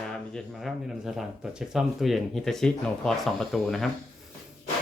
ครับดีเจมาครับนี่นำสถานตรวจเช็คซ่อมตู้เย็นฮิตาชิโนพอร์ตสองประตูนะครับ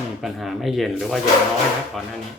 มีปัญหาไม่เย็นหรือว่าเย็นน้อยนะครับก่อนหน้านี้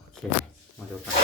โอเค มาดูกัน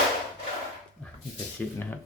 ฮิตาชินะครับ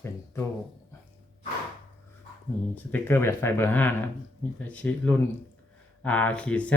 เป็นตู้มีสติกเกอร์แบบไฟเบอร์ห้านะครับฮิตาชิรุ่น R ขีด Z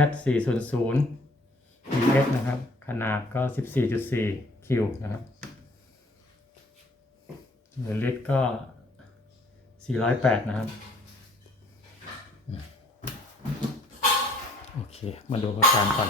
400 EX นะครับ ขนาดก็14.4คิวนะครับ หรือลิตรก็ 408 นะครับ โอเค มาดูอาการก่อน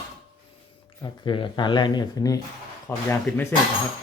ก็คืออาการแรกนี่คือนี่ขอบยางปิดไม่สนิทนะครับ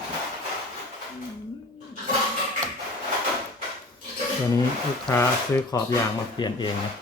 ตัวนี้ลูกค้าซื้อขอบยางมาเปลี่ยนเองนะ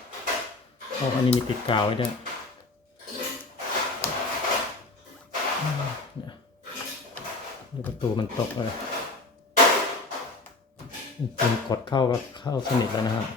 เพราะอันนี้มีติดกาวไว้ด้วยนี่ประตูมันตกเลย ป็นกดเข้าก็เข้าสนิทแล้วนะครับ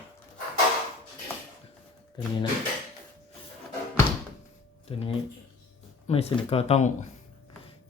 ตัวนี้นะ ตัวนี้ไม่สนิทก็ต้อง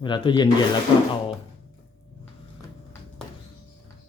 เวลาตู้เย็นเย็นแล้วก็เอา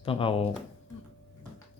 ต้องเอา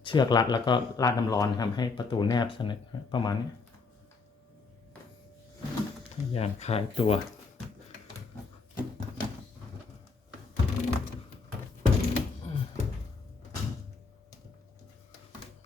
เชือกรัดแล้วก็ราดน้ำร้อนนะครับให้ประตูแนบสนิทประมาณนี้อย่างคลายตัว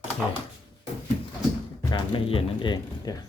โอเค การไม่เย็นนั่นเองเดี๋ยว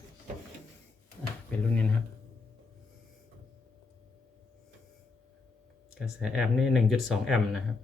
เป็นรุ่นนี้นะครับ กระแสแอมป์นี่ 1.2 แอมป์นะครับ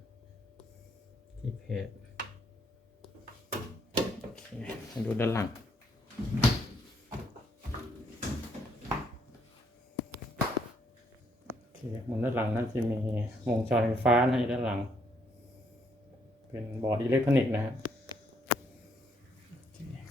ที่เพจโอเคมาดูด้านหลังโอเคบนด้านหลังนั่นจะมีวงจรไฟฟ้าในด้านหลัง เป็นบอร์ดอิเล็กทรอนิกส์นะครับ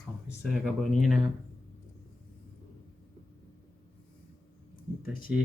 คอมพิเซอร์ก็เบอร์นี้นะครับฮิตาชิ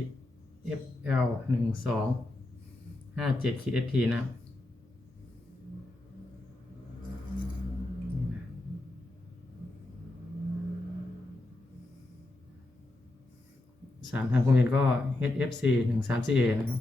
FL หนึ่งสองห้าเจ็ดขีด ST นะครับสามทางคอมเมนต์ก็ HFC หนึ่งสาม CA นะครับ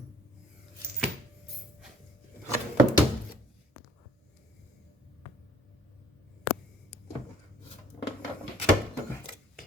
โอเค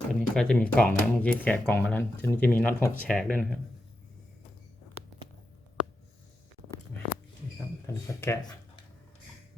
ตัวนี้ก็ จะมีกล่องนะเมื่อกี้แกะกล่องมาแล้วตัวนี้จะมีน็อตหกแฉกด้วยนะครับนี่ครับตอนนี้ก็แกะ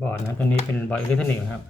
บอร์ดนะตัวนี้เป็นบอร์ดอิเล็กทรอนิกส์ครับ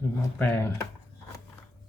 มีหม้อแปลง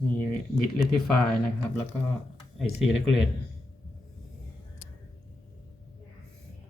มีบิตเลติฟายนะครับ แล้วก็ไอซีเรกูเลต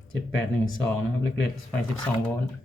เจ็ดแปดหนึ่งสองนะครับเรกูเลตไฟสิบสองโวลต์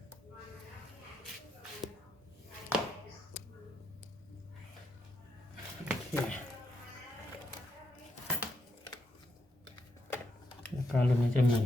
โอเค แล้วก็รุ่นนี้จะมี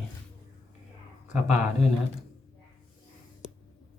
คาบาด้วยนะ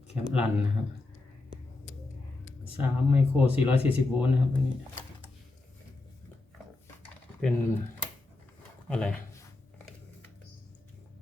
แคมรันนะครับสามไมโครสี่ร้อยสี่สิบโวลต์นะครับอันนี้ เป็นอะไร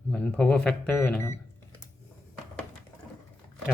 เหมือน power factor นะครับ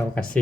L กับ C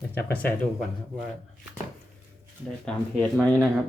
จะจับกระแสดูก่อนครับว่า ได้ตามเพจไหมนะครับ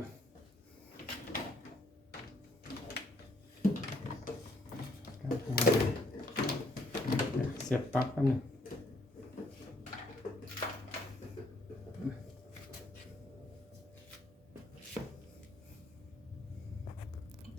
สียบปลั๊กแป๊บนึง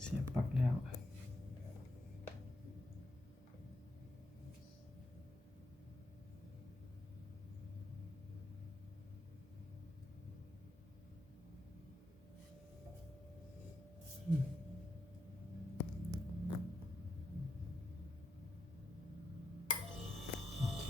เสียบปลั๊กแล้ว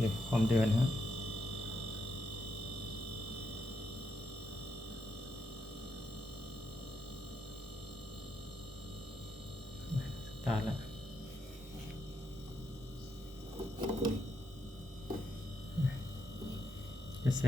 โอเคความเดินครับสตาร์ทแล้วกระแส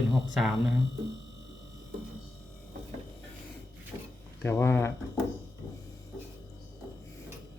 0.63 นะครับ แต่ว่า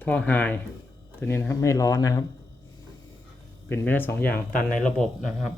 ท่อไฮตัวนี้นะครับ ไม่ร้อนนะครับ เป็นไปได้สองอย่างตันในระบบนะครับ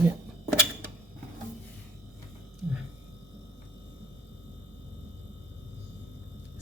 เนี่ย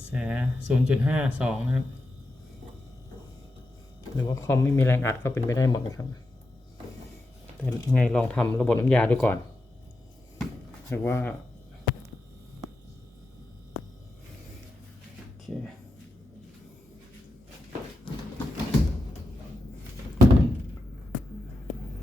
แสศูนย์จุดห้าสองนะครับ หรือว่าคอมไม่มีแรงอัดก็เป็นไปได้หมดนะครับแต่ไงลองทำระบบน้ำยาดูก่อนหรือว่า โอเค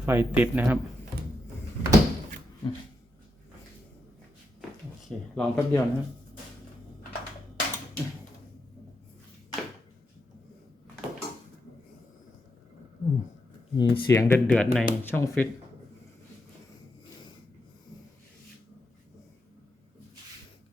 ไฟติดนะครับโอเคลองแป๊บเดียวนะครับมีเสียงเดือดๆในช่องฟิต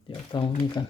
เดี๋ยวต้องนี่กัน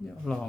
เดี๋ยวลอง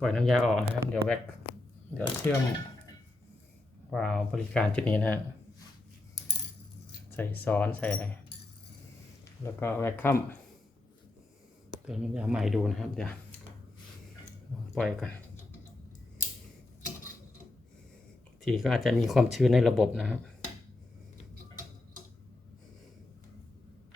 ปล่อยน้ำยาออกนะครับ เดี๋ยวแว็ก เดี๋ยวเชื่อมวาล์วบริการจุดนี้นะฮะ ใส่ซ้อนใส่อะไร แล้วก็แว็กคัมเติมน้ำยาใหม่ดูนะครับ เดี๋ยวปล่อยก่อน ทีก็อาจจะมีความชื้นในระบบนะครับ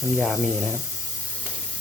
น้ำยามีนะครับ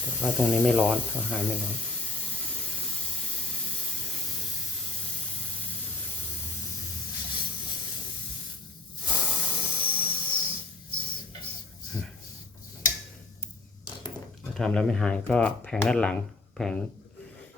แต่ว่าตรงนี้ไม่ร้อนเขาหายไม่ร้อนถ้าทำแล้วไม่หายก็แผงด้านหลัง แผง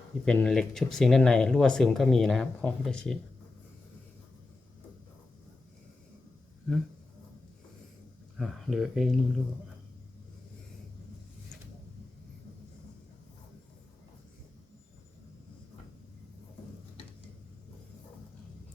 ที่เป็นเหล็กชุบซิงด้านในรั่วซึมก็มีนะครับของพิตาชิหืมอะหรือเอ้นี่รั่ว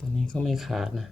ตัวนี้ก็ไม่ขาดนะ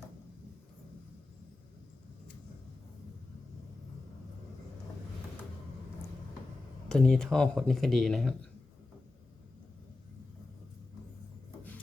ตัวนี้ท่อหดนี่ก็ดีนะครับ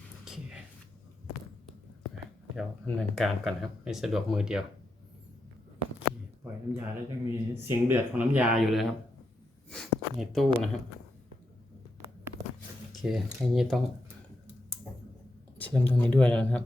โอเคเดี๋ยวดำเนินการก่อนครับให้สะดวกมือเดียวโอเคปล่อยน้ำยาแล้วจะมีเสียงเดือดของน้ำยาอยู่เลยครับ ในตู้นะครับ โอเคอันนี้ต้องเชื่อมตรงนี้ด้วยแล้วนะครับ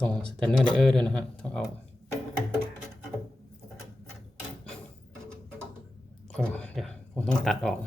ตรงสแตนเนอร์เลเยอร์ด้วยนะฮะต้องเอาเดี๋ยวผมต้องตัดออก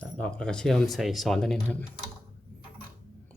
ตัดออกแล้วก็เชื่อมใส่สอนตัวนี้นะครับ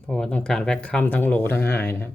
เพราะว่าต้องการแวคคัมทั้งโลทั้งไฮนะครับ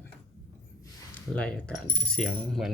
ไล่อากาศเสียงเหมือน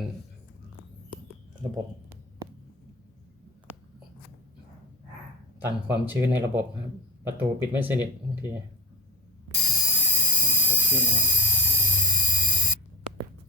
ระบบ ตันความชื้นในระบบครับ ประตูปิดไม่สนิทบางที ขึ้นะ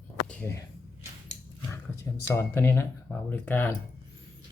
โอเคอก็เชื่อมสอนตัวนี้นะวาบริการ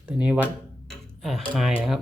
ตัวนี้วัดอ่าไฮนะครับ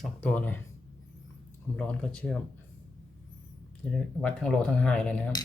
สองตัวเลยความร้อนก็เชื่อมจะได้วัดทั้งโลทั้งไฮเลยนะครับ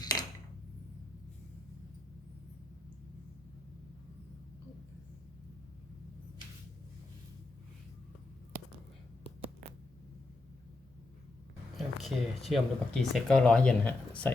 โอ เคเชื่อมดูปากกีเสร็จก็ร้อยเย็นฮะ ใส่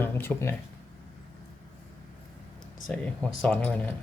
น้ำชุบหน่อยใส่หัวซ้อนเข้าไปนะฮะ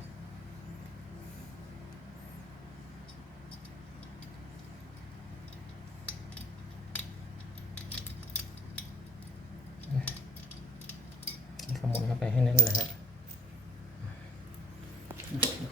ขมุนเข้าไปให้แน่นนะฮะ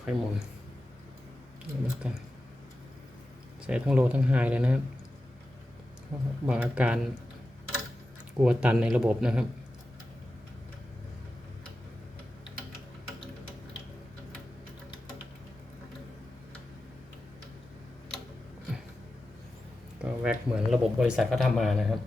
ค่อยหมุนดูเหมือนกันใส่ทั้งโลทั้งไฮเลยนะครับเพราะบางอาการ กลัวตันในระบบนะครับก็แวกเหมือนระบบบริษัทเขาทำมานะครับ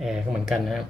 แอร์ก็เหมือนกันนะครับ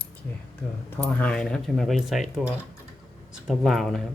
โอเคตัวท่อไฮนะครับใช่ไหมก็จะใส่ตัวสต็อปวาลนะครับ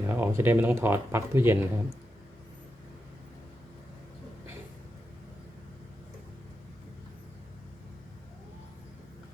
เดี๋ยวออกจะได้ไม่ต้องถอดปลั๊กตู้เย็นนะครับ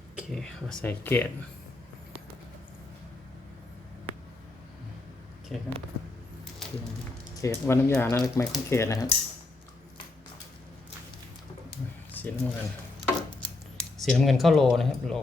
โอเคเอาใส่เกตโอเคครับเกตวันน้ำยานะไมโครเกตนะครับสีน้ำเงินสีน้ำเงินเข้าโลนะครับโล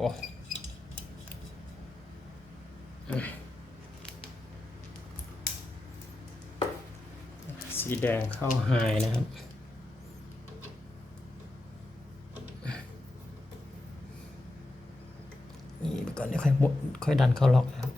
สีแดงเข้าไฮนะครับ นี่ก่อนเดี๋ยวค่อยบดค่อยดันเข้าล็อกนะครับ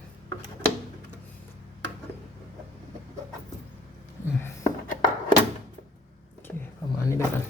โอเคประมาณนี้ไปก่อน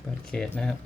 เปิดเกตนะครับ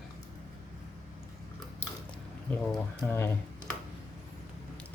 โลไฮ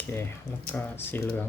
เค แล้วก็สีเหลือง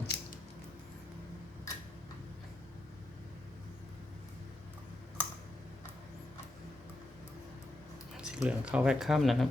สีเหลืองเข้าแวคคัมนะครับ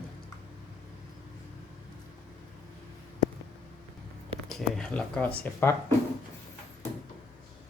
โอเค แล้วก็เสียบปลั๊ก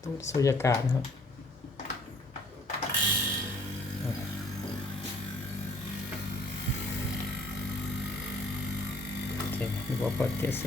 ตู้สุญญากาศนะครับโอเคดูว่าเปิดเกส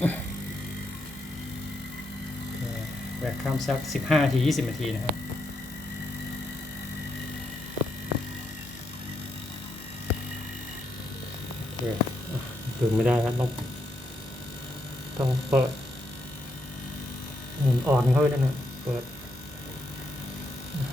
สุดแวคคัมสักสิบห้าทียี่สิบนาทีนะครับโอเคดึงไม่ได้ครับต้องต้องเปิดหมุนอ่อนเข้าไปด้วยนะเปิด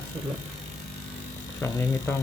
เสร็จแล้วฝั่งนี้ไม่ต้อง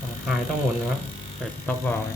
ฝั่งหายต้องหมุนนะครับเปิดต็อปวอลไว้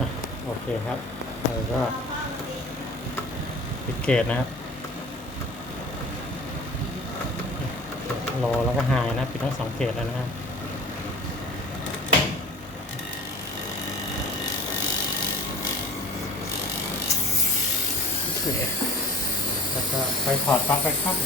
อะโอ เคครับแล้วก็ปิดเกตนะครับโลแล้วก็ไฮนะ ปิดทั้งสองเกตแล้วนะครับโอเคแล้วก็ไปถอดปลั๊กไปครับ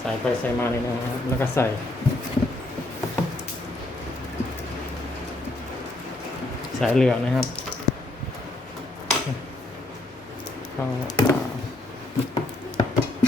ใส่ไปใส่มาเลยนะครับแล้วก็ใส่ สายเหลืองนะครับเข้า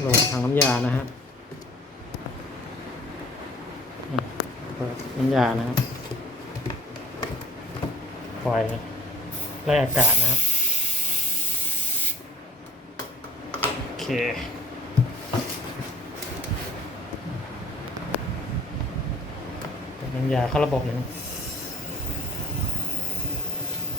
โหลดทางน้ำยานะฮะอืมเปิดน้ำยานะครับ ปล่อยไล่อากาศนะครับ โอเคน้ำยาเข้าระบบนึ่งโ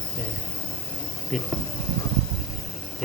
อเค ปิด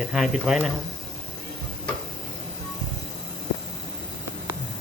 เกียร์ไฮปิดไว้นะครับ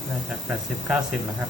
ได้จาก 80 90แล้วครับ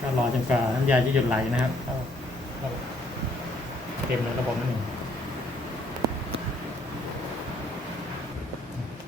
ก็รอจนกว่าน้ำยาจะหยุดไหลนะครับก็ก็เต็มในระบบนั่นเองโอเค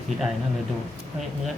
90ลิตรไอนั่นเลยดูเฮ้ยเนี่ย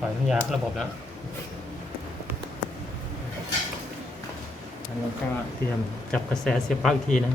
ปล่อยน้ำยาเข้าระบบแล้ว แล้วก็เตรียมจับกระแสเสียบปลั๊กอีกทีนะ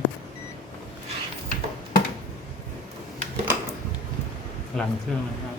หลังเครื่องนะครับ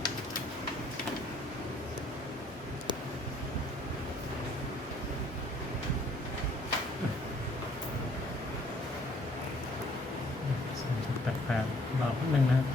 สองจุดแปดแปดรอแป๊บนึงนะครับ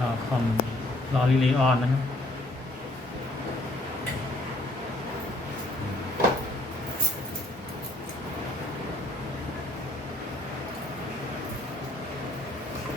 รอคอมรอรีเลย์ออนนะครับ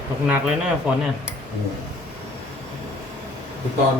ตกหนักเลยนะฝนเนี่ย อืมคือตอน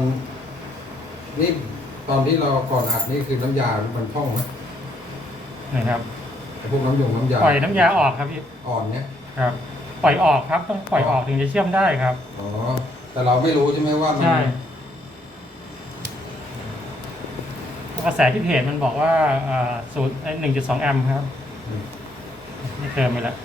นี่ตอนที่เราก่อนอัดนี่คือน้ำยา มันพร่องไหมนะครับ ไอ้พวกน้ำยงน้ำยาปล่อยน้ำยาออกครับพี่อ่อนเนี้ยครับ ปล่อยออกครับ ต้องปล่อยออกถึงจะเชื่อมได้ครับ อ๋อ แต่เราไม่รู้ใช่ไหมว่ามันใช่กระแสที่เพจมันบอกว่าศูนย์หนึ่งจุดสองแอมป์ครับอืมนี่เติมไปแล้ว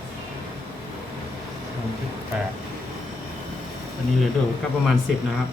ศูนย์จุดแปดอันนี้เหลือดูก็ประมาณสิบนะครับ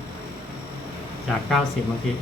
จากเก้าสิบเมื่อกี้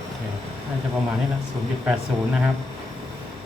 โอเคน่าจะประมาณนี้ละศูนย์จุดแปดศูนย์นะครับ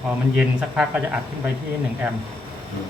พอมันเย็นสักพักก็จะอัดขึ้นไปที่หนึ่งแอมป์อืม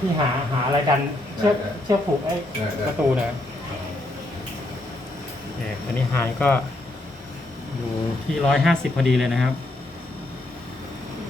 ที่หาหาอะไรกันเชือกได้ได้เชือกผูกไอ้ได้ได้ ประตูนะครับโอเคอันนี้หายก็อยู่ที่ร้อยห้าสิบพอดีเลยนะครับ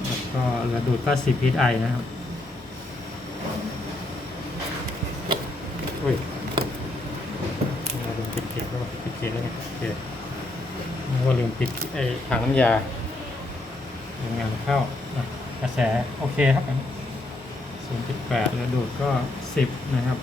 แล้วก็เหลือดูดก็สิบพีไอนะครับ อุ้ย ปิดไอ้ถังน้ำยาทำงานเข้ากระแสโอเคครับศูนย์จุดแปดแล้วดูดก็สิบนะครับ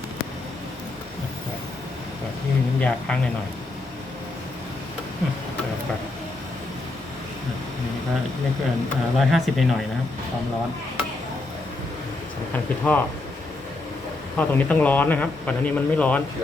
เปิดที่มีน้ำยาค้างหน่อยๆอะเปิดไปอะอันนี้ก็ไม่เกินร้อยห้าสิบหน่อยๆนะครับความร้อนสำคัญคือท่อ ท่อตรงนี้ต้องร้อนนะครับก่อนหน้านี้มันไม่ร้อน เชื่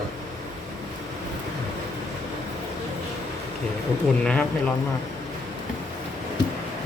คอุ่นๆนะครับ ไม่ร้อนมาก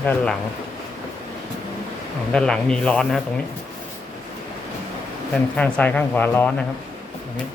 ด้านหลังอ๋อด้านหลังมีร้อนนะครับตรงนี้ ด้านข้างซ้ายข้างขวาร้อนนะครับ ตรงนี้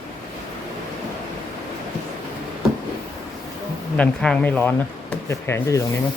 ด้านข้างไม่ร้อนนะแต่แผงจะอยู่ตรงนี้มั้ง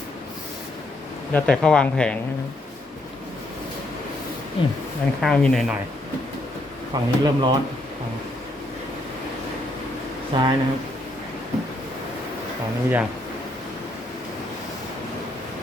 แล้วแต่เขาวางแผงนะครับด้านข้างมีหน่อยๆ ฝั่งนี้เริ่มร้อนฝั่งซ้ายนะครับ ของนี้ยัง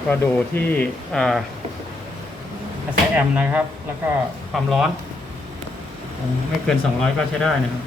ก็ดูที่อ่า SIM นะครับ แล้วก็ความร้อน ไม่เกิน 200 ก็ใช้ได้นะครับ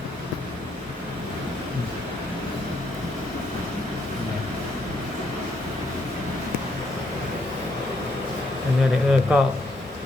อันนี้เดอร์ก็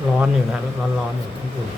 ร้อนอยู่นะร้อนร้อนอยู่อุ่น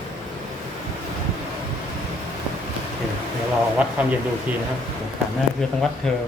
เดี๋ยวเราวัดความเย็นดูทีนะครับสำคัญนั่นคือต้องวัดเทอ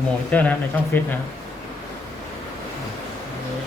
ร์โมมิเตอร์นะครับในช่องฟิตนะครับอันนี้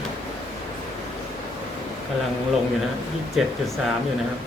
กำลังลงอยู่นะยี่สิบเจ็ดจุดสามอยู่นะครับ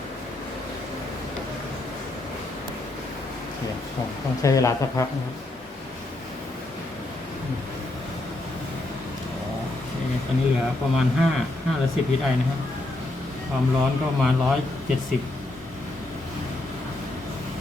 เนี่ยต้องต้องใช้เวลาสักพักนะครับอืมอ๋อโอเคตอนนี้เหลือประมาณห้าห้าหรือสิบพีไอนะครับ ความร้อนก็ประมาณร้อยเจ็ดสิบ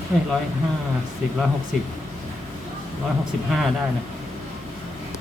เอ้ร้อยห้าสิบร้อยหกสิบ ร้อยหกสิบห้าได้นะ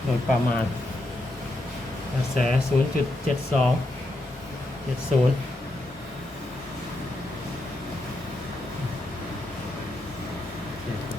โดยประมาณกระแสศูนย์จุดเจ็ดสองเจ็ดศูนย์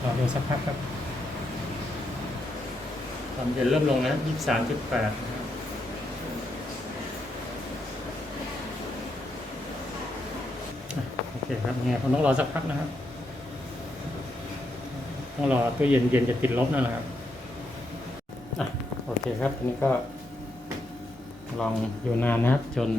รอดูสักพักครับความเย็นเริ่มลงนะยี่สิบสามจุดแปดโอเคครับเนี่ยผมต้องรอสักพักนะครับ ต้องรอตู้เย็นเย็นจะติดลบนั่นแหละครับอะโอเคครับทีนี้ก็ ลองอยู่นานนะครับ จน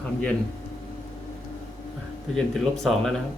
ความเย็นตู้เย็นติดลบสองแล้วนะครับ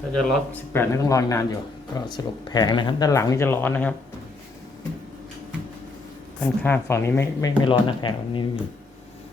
ถ้าจะลบสิบแปดนี่ต้องรออีกนานอยู่ ก็สรุปแผงนะครับ ด้านหลังนี่จะร้อนนะครับข้างข้างฝั่งนี้ไม่ไม่ไม่ร้อนนะแผงนี้มี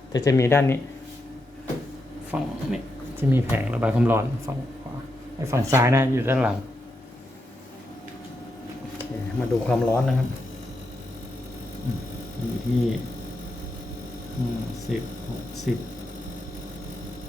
แต่จะมีด้านนี้ ฝั่งนี้จะมีแผงระบายความร้อนฝั่ง ไอ้ฝั่งซ้ายนะอยู่ด้านหลังมาดูความร้อนนะครับอยู่ที่ห้าสิบหกสิบ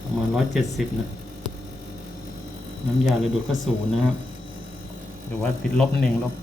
ประมาณร้อยเจ็ดสิบนะ น้ำยาระดูดก็ศูนย์นะครับ หรือว่าติดลบนั่นเองลบ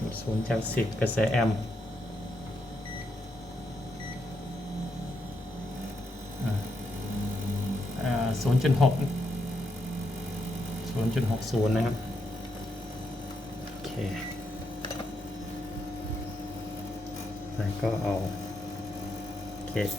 ดูดศูนย์จากสิบกระแสแอมป์ ศูนย์จุดหกศูนย์จุดหกศูนย์นะครับโอเคแล้วก็เอาเกจ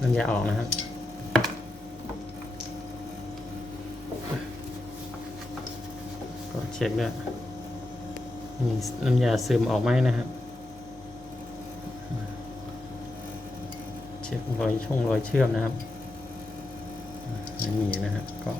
น้ำยาออกนะครับก็เช็คด้วยมีน้ำยาซึมออกไหมนะครับเช็ครอยช่องรอยเชื่อมนะครับ นะครับ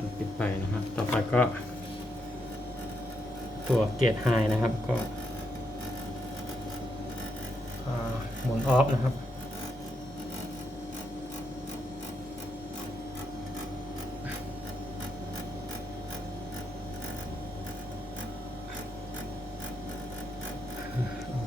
ก็ปิดไปนะครับ ต่อไปก็ ตัวเกียร์ไฮนะครับก็หมุนออฟนะครับ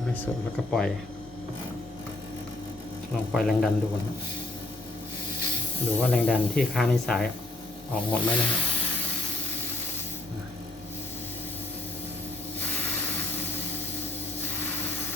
ไม่สุดแล้วก็ปล่อย ลองปล่อยแรงดันดูนะครับดูว่าแรงดันที่ค้างในสายออกหมดไหมนะครับ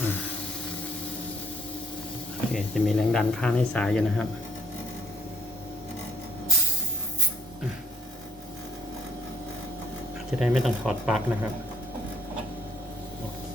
อ่าโอเค จะมีแรงดันค้างในสายอยู่นะครับจะได้ไม่ต้องถอดปลั๊กนะครับ โอเค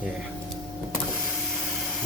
โอ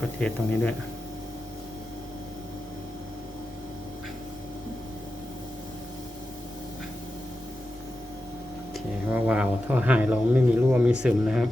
ก็เทสตรงนี้ด้วยโอเคว่าวาวท่อหายเราไม่มีรั่วมีซึมนะครับ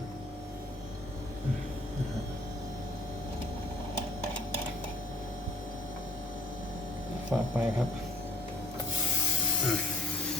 ฝาไปครับอืม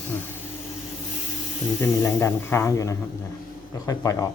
อืมตรงนี้จะมีแรงดันค้างอยู่นะครับก็ค่อยปล่อยออก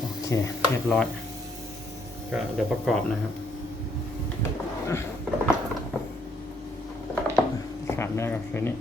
โอ เคเรียบร้อย ก็เดี๋ยวประกอบนะครับขาดไม่ได้ก็คือนี่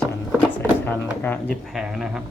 ชั้นใส่ชั้นแล้วก็ยึดแผงนะครับ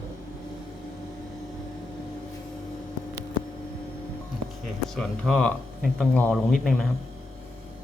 โอเคส่วนท่อยังต้องงอลงนิดนึงนะครับ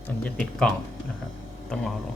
มันจะติดกล่องนะครับ ต้องงอลง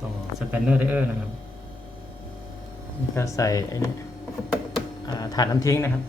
ตรงส แปนเนอร์ไดเออร์นะครับนี่ก็ใส่ไอ้นี่ฐานน้ำทิ้งนะครับ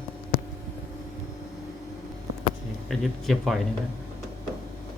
โอเคก็ยึดเกียร์ปล่อยนี่นะ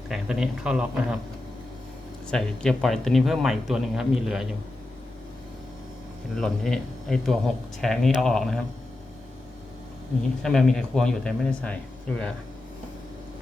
แผงตัวนี้เข้าล็อกนะครับ ใส่เกียร์ปล่อยตัวนี้เพิ่มใหม่อีกตัวหนึ่งครับ มีเหลืออยู่เป็นหล่นที่ไอตัวหกแฉกนี้เอาออกนะครับนี่ถ้ามันมีไขควงอยู่แต่ไม่ได้ใส่เพื่อ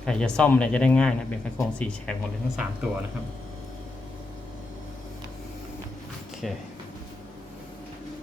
ใครจะซ่อมอะไรจะได้ง่ายนะเป็นไขควงสี่แฉกหมดเลยทั้งสามตัวนะครับ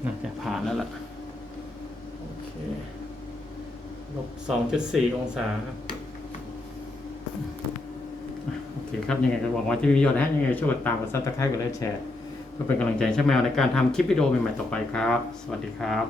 น่าจะผ่านแล้วล่ะ โอเคลบสองจุดสี่องศาครับอะโอเคครับ ยังไงก็หวังว่าจะมีประโยชน์นะฮะยังไงช่วยกดตามกดซับสไครต์กดไลค์แชร์เพื่อเป็นกำลังใจให้ช่างแมวในการทำคลิปวิดีโอใหม่ๆต่อไปครับ สวัสดีครับ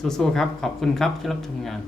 สู้ๆครับ ขอบคุณครับที่รับชมงาน